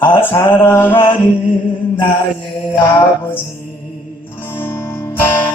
아 사랑하는 나의 아버지.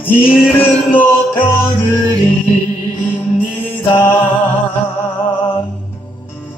이름 높여드립니다.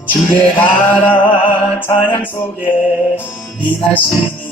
주의 나라 찬양 속에 임하시니.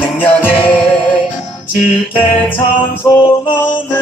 능력에 주께 찬송하는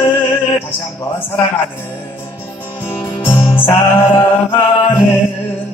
다시 한번 사랑하는 사랑하는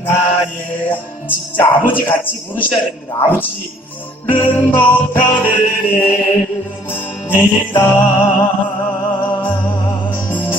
나의 진짜 아버지 같이 부르셔야 됩니다. 아버지를 높여드립니다.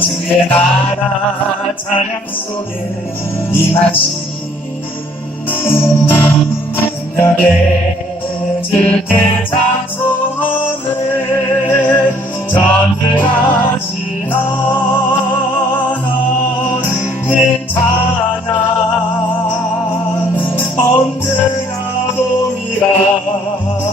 주의 나라 찬양 속에 임하시니 능력에 주께 찬송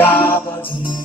아버지.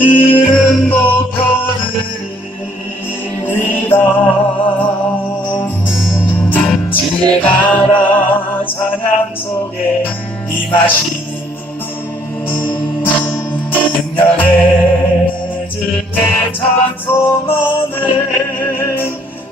이름 높여드립니다 주의 나라 찬양 속에 임하시니 능력에 주께 찬송하는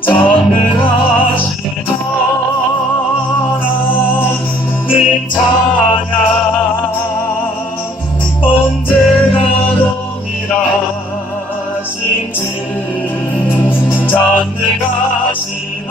전능하신 전능하신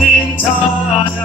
하나님 찬양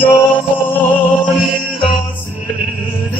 영원히 다스리네.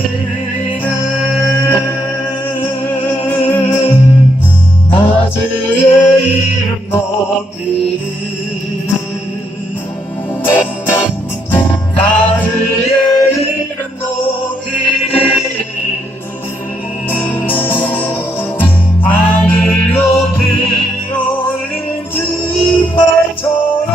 아주의 이름 높이리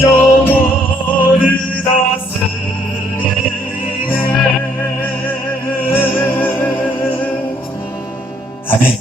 영원히 다스리네. 아멘.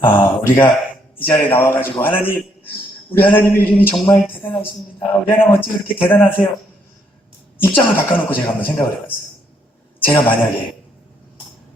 아, 우리가 이 자리에 나와가지고 하나님 우리 하나님의 이름이 정말 대단하십니다. 우리 하나님 어찌 그렇게 대단하세요? 입장을 바꿔놓고 제가 한번 생각을 해봤어요. 제가 만약에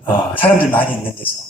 어, 사람들 많이 있는 데서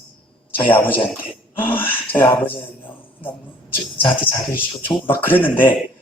저희 아버지한테 어, 저희 아버지는 너무 저, 저한테 잘해주시고 저- 막 그랬는데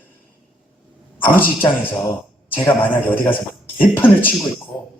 아버지 입장에서 제가 만약에 어디 가서 막 개판을 치고 있고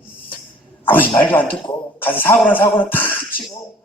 아버지 말도 안 듣고 가서 사고나 사고나 탁 치고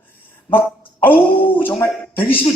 막 아우 정말 배기 싫어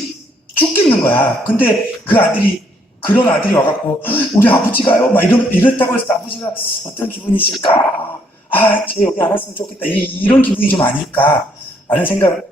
죽겠는 거야. 근데 그 아들이 그런 아들이 와갖고 우리 아버지가요? 막 이런 이랬다고 해서 아버지가 어떤 기분이실까? 아 쟤 여기 안 왔으면 좋겠다. 이, 이런 기분이 좀 아닐까? 라는 생각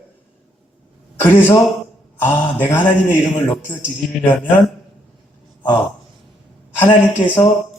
그래서 아 내가 하나님의 이름을 높여드리려면 어 하나님께서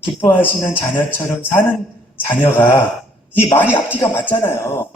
기뻐하시는 자녀처럼 사는 자녀가 이 말이 앞뒤가 맞잖아요.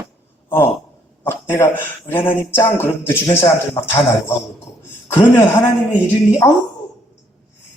어, 막 내가 우리 하나님 짱 그러는데 주변 사람들 막 다 나욕하고 있고. 그러면 하나님의 이름이 아우!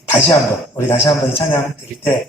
다시 한 번 우리 다시 한 번 이 찬양 드릴 때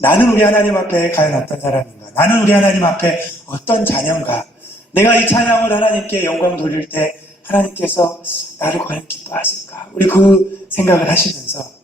나는 우리 하나님 앞에 과연 어떤 사람인가? 나는 우리 하나님 앞에 어떤 자녀인가? 내가 이 찬양을 하나님께 영광 돌릴 때 하나님께서 나를 과연 기뻐하실까 우리 그 생각을 하시면서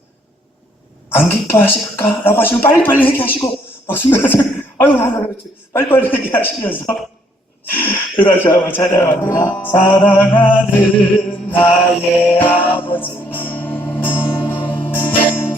안 기뻐하실까? 라고 하시면 빨리빨리 얘기하시고, 막 순간순간, 아유, 하나, 빨리빨리 얘기하시면서, 그 다시 한번 찬양합니다. 사랑하는 나의 아버지,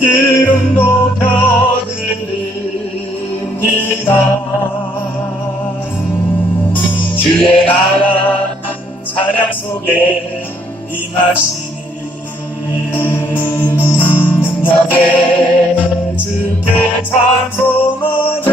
이름 높여드립니다. 주의 나라 찬양 속에 임하시니 능력에 주께 찬송하네.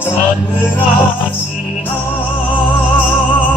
전능하신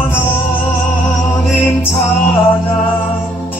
하나님 찬양.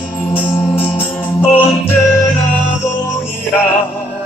언제나 동일하신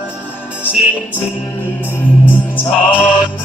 주 전능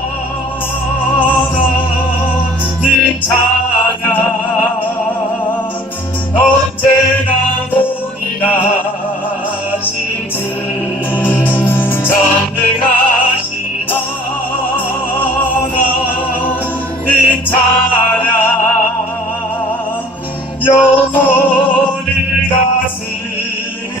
영원히 다스리네.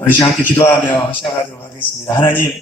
우리 시간 함께 기도하며 시작하도록 하겠습니다. 하나님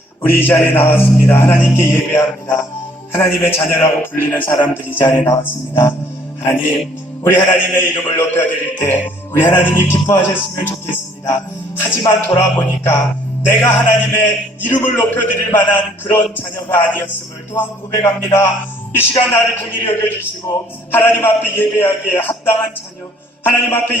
우리 이 자리에 나왔습니다. 하나님께 예배합니다. 하나님의 자녀라고 불리는 사람들이 이 자리에 나왔습니다. 하나님 우리 하나님의 이름을 높여드릴 때 우리 하나님이 기뻐하셨으면 좋겠습니다. 하지만 돌아보니까 내가 하나님의 이름을 높여드릴 만한 그런 자녀가 아니었음을 또한 고백합니다. 이 시간 나를 긍휼히 여겨주시고 하나님 앞에 예배하기에 합당한 자녀 하나님 앞에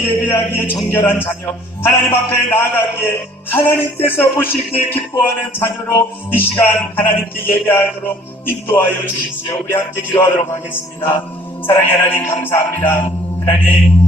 예배하기에 정결한 자녀 하나님 앞에 나아가기에 하나님께서 보시기에 기뻐하는 자녀로 이 시간 하나님께 예배하도록 인도하여 주십시오. 우리 함께 기도하도록 하겠습니다. 사랑의 하나님 감사합니다. 하나님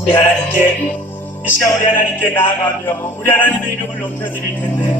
우리 하나님께 이 시간 우리 하나님께 나아가며 우리 하나님의 이름을 높여드릴 텐데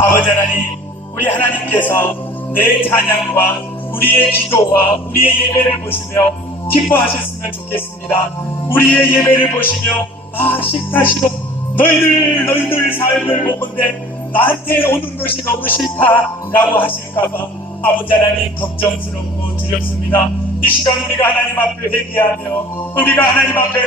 아버지 하나님 우리 하나님께서 내 찬양과 우리의 기도와 우리의 예배를 보시며 기뻐하셨으면 좋겠습니다. 우리의 예배를 보시며 아 싫다 싫어 너희들 너희들 삶을 보건대 나한테 오는 것이 너무 싫다라고 하실까봐 아버지 하나님 걱정스럽고 두렵습니다. 이 시간 우리가 하나님 앞에 회개하며 우리가 하나님 앞에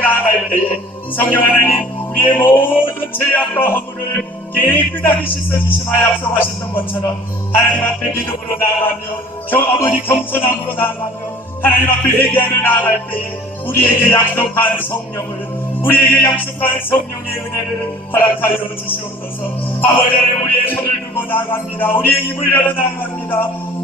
나아갈 때에 성령 하나님 우리의 모든 죄악과 허물을 깨끗하게 씻어주시마 약속하셨던 것처럼 하나님 앞에 믿음으로 나아가며 경, 아버지 겸손함으로 나아가며 하나님 앞에 회개하며 나아갈 때에 우리에게 약속한 성령을 우리에게 약속한 성령의 은혜를 허락하여 주시옵소서. 아버지 하나님 우리의 손을 들고 나아갑니다. 우리의 입을 열어 나아갑니다.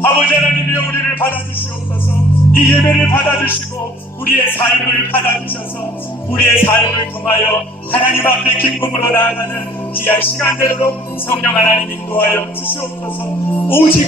아버지 하나님이 우리를 받아주시옵소서. 이 예배를 받아주시고 우리의 삶을 받아주셔서 우리의 삶을 통하여 하나님 앞에 기쁨으로 나아가는 귀한 시간 되도록 성령 하나님 인도하여 주시옵소서. 오직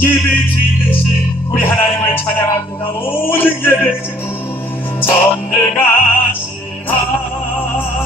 예배의 주인 되신 우리 하나님을 찬양합니다. 오직 예배의 주인. 전능하신 하나님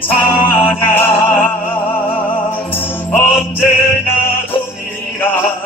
찬양. 언제나 동일하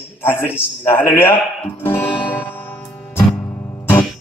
다스리십니다. 할렐루야.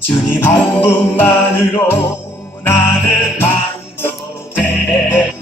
주님 한 분만으로 나는 만족해.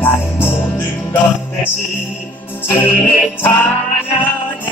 나의 모든 것 대신 주님 찬양해.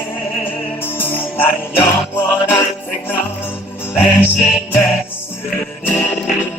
나의 영원한 생명 대신 예수님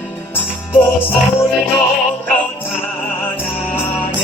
목소리 높여 찬양해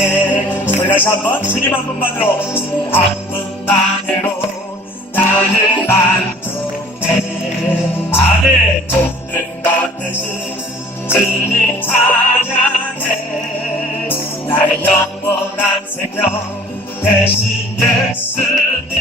우리 다시 한번 주님 한 분만으로 한 나는 만족해 안에 모든 것 대신 주님 찬양해 나의 영원한 생명 대신 예수님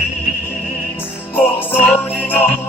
목소리 높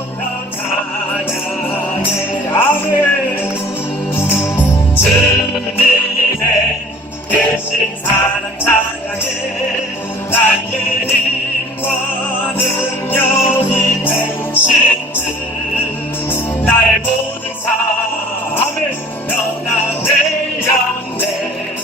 변화되 영내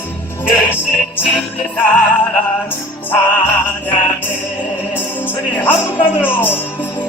주의 사랑 찬양해 주님 한 분만으로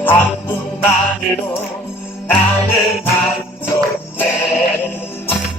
한 분만으로 나는 만족해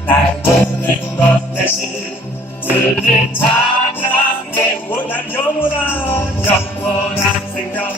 날 모든 것 대신 주님 찬양해 원한 영원한 영원한 생명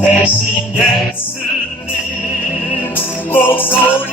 대신 예수님 목소리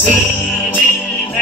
주님의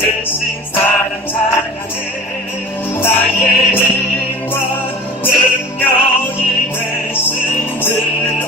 대신 사랑 찬양해 나의 힘과 능력이 되신 주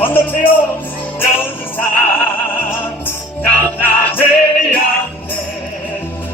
어떻게요. 영상 변화되었네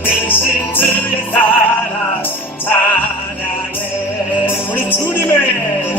대신 주의 사랑 찬양해. 우리 주님의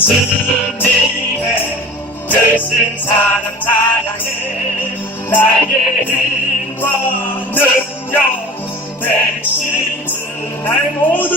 주님의 대신 사랑 찬양해 나의 힘과 능력 대신 주 나의 모든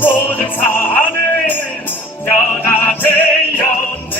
모든 삶에 변화되었네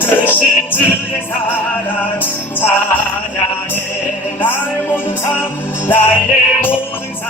대신 주의 사랑 찬양해 나의 모든 삶 나의 모든 삶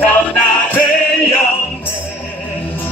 변화되었네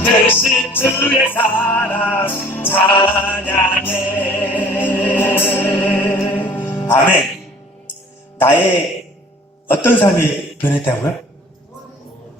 대신 주의 사랑 찬양해 아멘 나의 어떤 삶이 변했다고요?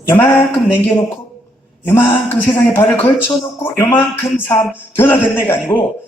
요만큼 남겨놓고 요만큼 세상에 발을 걸쳐놓고 요만큼 삶 변화됐네가 아니고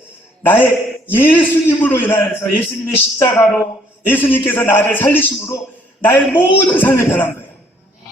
나의 예수님으로 인하여서 예수님의 십자가로 예수님께서 나를 살리심으로 나의 모든 삶이 변한 거예요.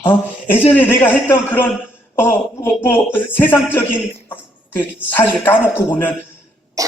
어? 예전에 내가 했던 그런 어, 뭐, 뭐, 세상적인 그 사실 까놓고 보면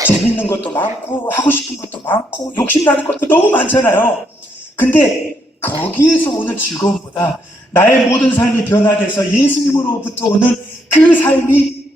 재밌는 것도 많고 하고 싶은 것도 많고 욕심나는 것도 너무 많잖아요. 근데 거기에서 오는 즐거움보다 나의 모든 삶이 변화돼서 예수님으로부터 오는 그 삶이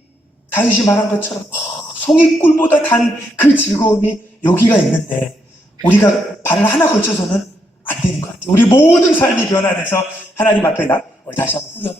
다윗이 말한 것처럼 어, 송이꿀보다 단 그 즐거움이 여기가 있는데 우리가 발을 하나 걸쳐서는 안 되는 것 같아요. 우리 모든 삶이 변화돼서 하나님 앞에 나 우리 다시 한번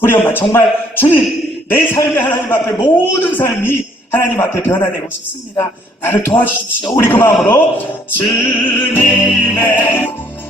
우리 엄마 정말 주님 내 삶이 하나님 앞에 모든 삶이 하나님 앞에 변화되고 싶습니다. 나를 도와주십시오. 우리 그 마음으로. 주님의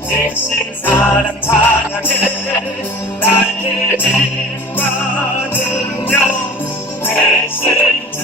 대신 사랑 찬양해. 나의 힘과 능력 대신 주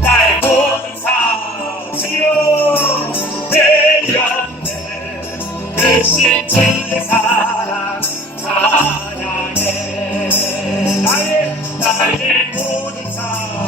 나의 모든 삶 주여 내 영내 대신 주의 사랑 찬양해. 나의 나의 모든 사랑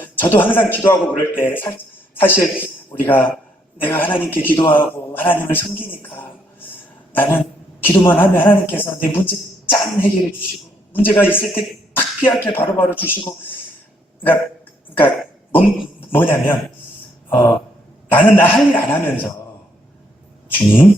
저도 항상 기도하고 그럴 때 사, 사실 우리가 내가 하나님께 기도하고 하나님을 섬기니까 나는 기도만 하면 하나님께서 내 문제 짠 해결해 주시고 문제가 있을 때 탁 피할 게 바로바로 주시고 그러니까 그러니까 뭐, 뭐냐면 어, 나는 나 할 일 안 하면서 주님?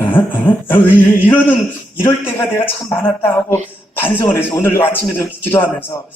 어, 이- 이러는 이럴 때가 내가 참 많았다 하고 반성을 해서 오늘 아침에도 기도하면서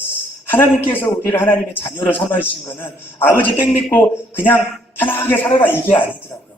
하나님께서 우리를 하나님의 자녀를 삼아주신 거는 아버지 땡 믿고 그냥 편하게 살아라 이게 아니더라고요.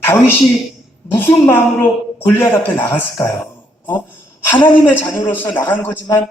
다윗이 무슨 마음으로 골리앗 앞에 나갔을까요? 어? 하나님의 자녀로서 나간 거지만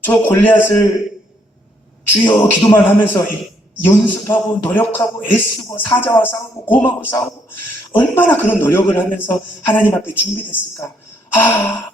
저 골리앗을 주여 기도만 하면서 이- 연습하고 노력하고 애쓰고 사자와 싸우고 곰하고 싸우고 얼마나 그런 노력을 하면서 하나님 앞에 준비됐을까? 아,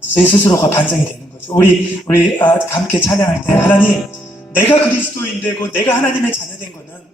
제 스스로가 반성이 되는 거죠. 우리 우리 아, 함께 찬양할 때 하나님, 내가 그리스도인 되고 내가 하나님의 자녀된 거는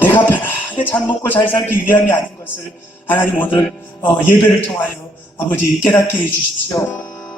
내가 편하게 잘 먹고 잘 살기 위함이 아닌 것을 하나님 오늘 어, 예배를 통하여 아버지 깨닫게 해주십시오.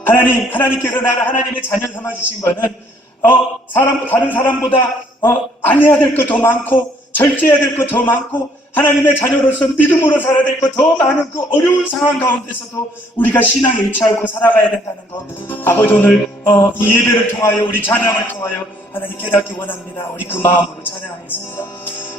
하나님, 하나님께서 나를 하나님의 자녀 삼아 주신 것은 어, 사람 다른 사람보다 어, 안 해야 될 것 더 많고 절제해야 될 것 더 많고 하나님의 자녀로서 믿음으로 살아야 될 것 더 많은 그 어려운 상황 가운데서도 우리가 신앙에 않고 살아가야 된다는 것 아버지 오늘 어, 이 예배를 통하여 우리 찬양을 통하여 하나님 깨닫기 원합니다. 우리 그 마음으로 찬양하겠습니다.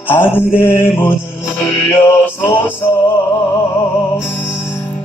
하늘의 문을 여소서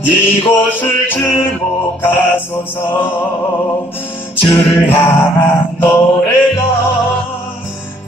이곳을 주목하소서 주를 향한 노래가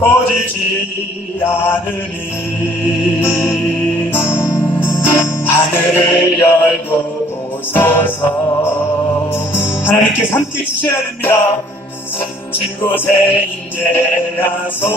꺼지지 않으니. 하늘을 열고 보소서. 하나님께서 함께 주셔야 됩니다. 주곳에 임재하소서.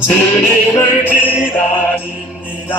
주님을 기다립니다.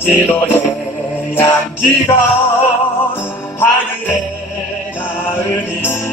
기도의 향기가 하늘에 닿으니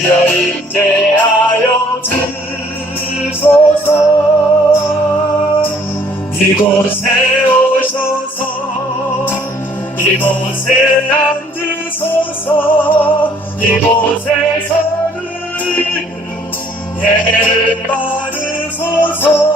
주여 임재하여 주소서. 이곳에 오셔서 이곳에 앉으소서 이곳에서 는 예를 받으소서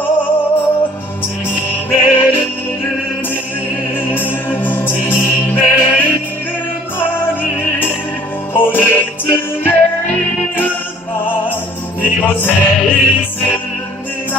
이곳에 있습니다.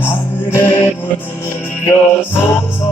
하늘의 문을 여소서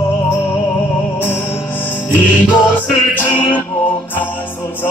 이곳을 주목하소서.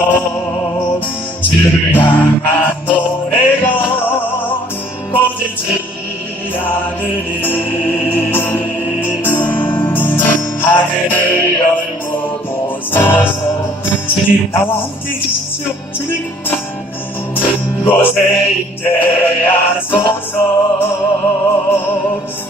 주를 향한 노래가 꺼지지 않으니 하늘을 열고 보소서 주님 나와 함께 해주십시오 주님 곳에 임재하소서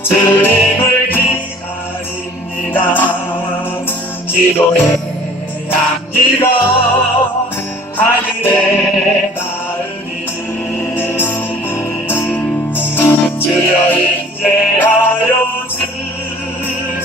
주님을 기다립니다. 기도의 향기가 하늘에 닿으니 주여 임재하여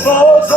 주소서.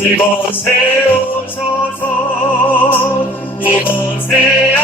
이곳에 오셔서. 이곳에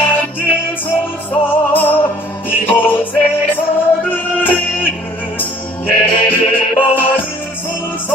앉으소서. 이곳에서 누리는 예를 받으소서.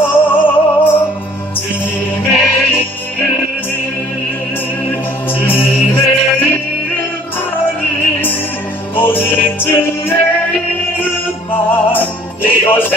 주님의 이름이 주님의 이름만이 오직 주의 이름만. 이곳에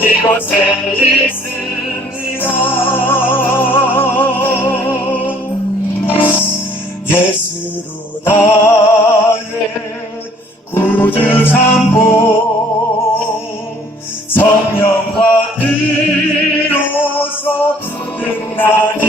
이곳에 있습니다. 예수로 나의 구주 삼고 성령과 이로써 거듭나니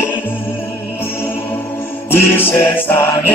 이 세상에서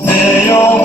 내영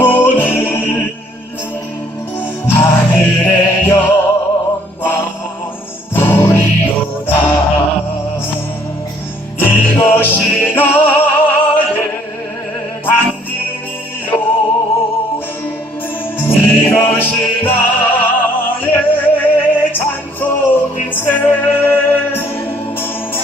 세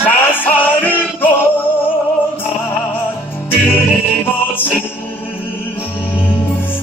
나 사는 동안 끊임없이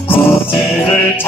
구주를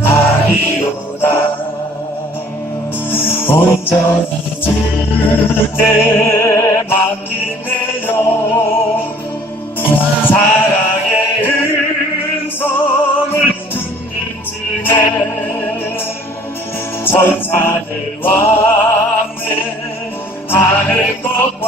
찬송하리로다. 온전히 주께 맡긴 천사들 왕래하는 것과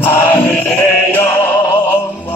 하늘의 영광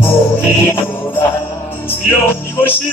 보이노라. 주여 이것이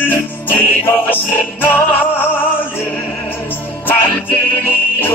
이것이 나의 간증이요.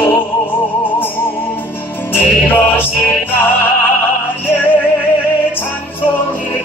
이것이 나의 찬송일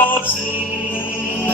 없이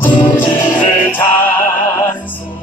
구주를 찬송하리로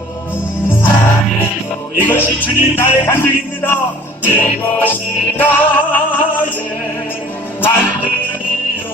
이것이 주님 나의 간증입니다. 이것이 나의 간증이요.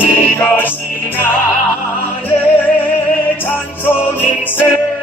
이것이 나의 찬송일세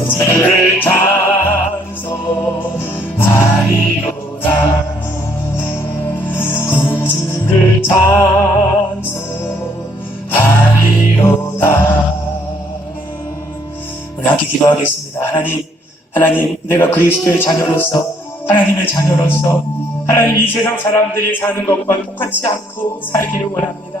오늘 함께 기도하겠습니다 하나님 하나님 내가 그리스도의 자녀로서 하나님의 자녀로서 하나님 이 세상 사람들이 사는 것과 똑같지 않고 살기를 원합니다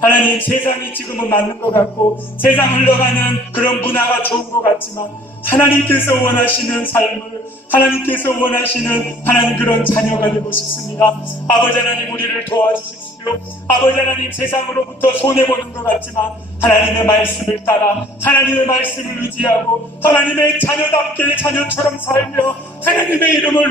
하나님 세상이 지금은 맞는 것 같고 세상 흘러가는 그런 문화가 좋은 것 같지만 하나님께서 원하시는 삶을 하나님께서 원하시는 하나님 그런 자녀가 되고 싶습니다. 아버지 하나님 우리를 도와주 십시오. 아버지 하나님 세상으로부터 손해보는 것 같지만 하나님의 말씀을 따라 하나님의 말씀을 의지하고 하나님의 자녀답게 자녀처럼 살며 하나님의 이름을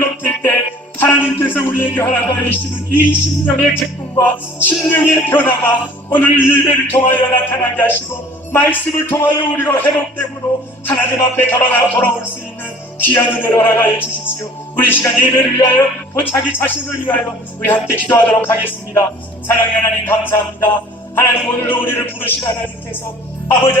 높일 때 하나님께서 우리에게 허락하여 주시는 이 심령의 기쁨과 심령의 변화가 오늘 이 예배를 통하여 나타나게 하시고 말씀을 통하여 우리가 회복됨으로 하나님 앞에 돌아가 돌아올 수 있는 귀한 은혜를 허락하여 주십시오. 우리 이 시간 예배를 위하여 또 자기 자신을 위하여 우리 함께 기도하도록 하겠습니다. 사랑의 하나님 감사합니다. 하나님 오늘도 우리를 부르신 하나님께서 아버지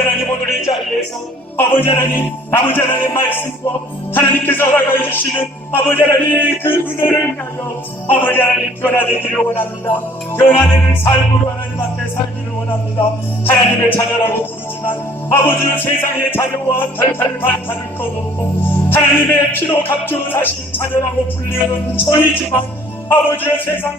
하나님 오늘 이 자리에서 아버지 하나님 아버지 하나님 말씀과 하나님께서 허락하여 주시는 아버지 하나님 그 은혜를 위하여 아버지 하나님 변화되기를 원합니다 변화되는 삶으로 하나님 앞에 살기를 원합니다 하나님의 자녀라고 부르지만 아버지는 세상의 자녀와 덜덜 반탄을 꺼놓고 하나님의 피로 값주어 사신 자녀라고 불리는 저희지만 아버지의 세상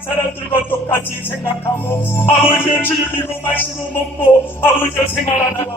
사람들과 똑같이 생각하고 아버지의 즐기고 마시고 먹고 아버지의 생활하다가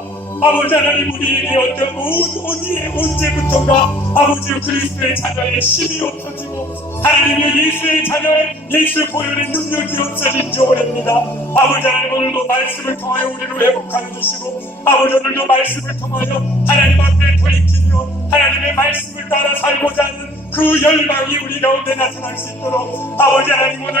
아버지 하나님 우리에게 어떤 어- 어디에 언제부턴가 아버지의 그리스도의 자녀의 힘이 없어지고 하나님의 예수의 자녀의 예수 보혈의 능력이 없어진 줄 오랍니다. 아버지 하나님 오늘도 말씀을 통하여 우리를 회복하여 주시고 아버지 오늘도 말씀을 통하여 하나님 앞에 돌이키며 하나님의 말씀을 따라 살고자 하는 그 열망이 우리 가운데 나타날 수 있도록 아버지 하나님 오늘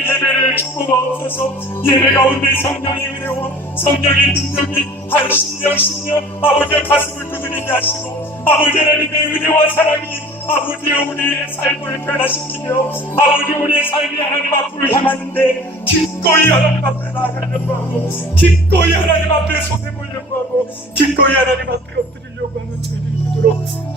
예배를 축복하옵소서. 예배 가운데 성령의 은혜와 성령의 능력이 한 십년 십년 아버지의 가슴을 두드리게 하시고 아버지 하나님의 은혜와 사랑이 아버지 우리의 삶을 변화시키며 아버지 우리의 삶이 하나님 앞으로 향하는데 기꺼이 하나님 앞에 나아가려고 하고 기꺼이 하나님 앞에 손해 보려고 하고 기꺼이 하나님 앞에 엎드리려고 하는 저희들이 되도록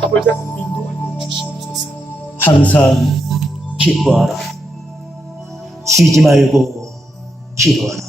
아버지 하나님 인도하여 주시옵소서 항상 기뻐하라. 쉬지 말고 기도하라.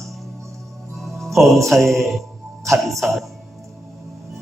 범사에 감사하라.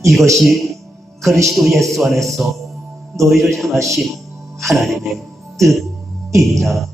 이것이 그리스도 예수 안에서 너희를 향하신 하나님의 뜻이니라.